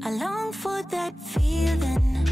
I long for that feeling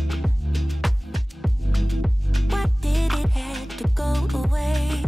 Why did it have to go away?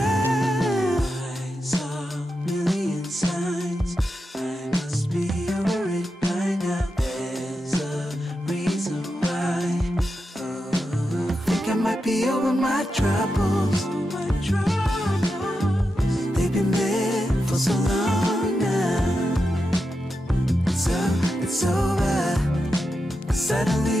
Suddenly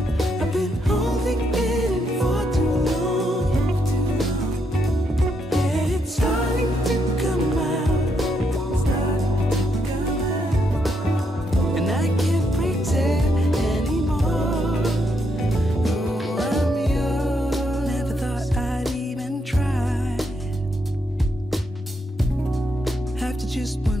just one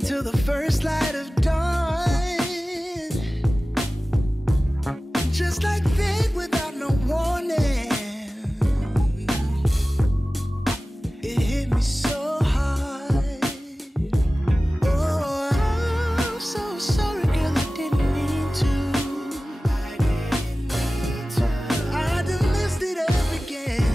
Till the first light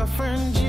Girlfriend,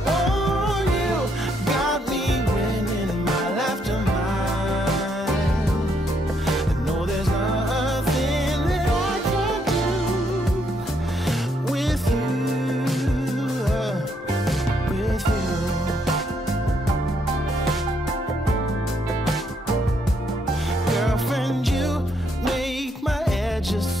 my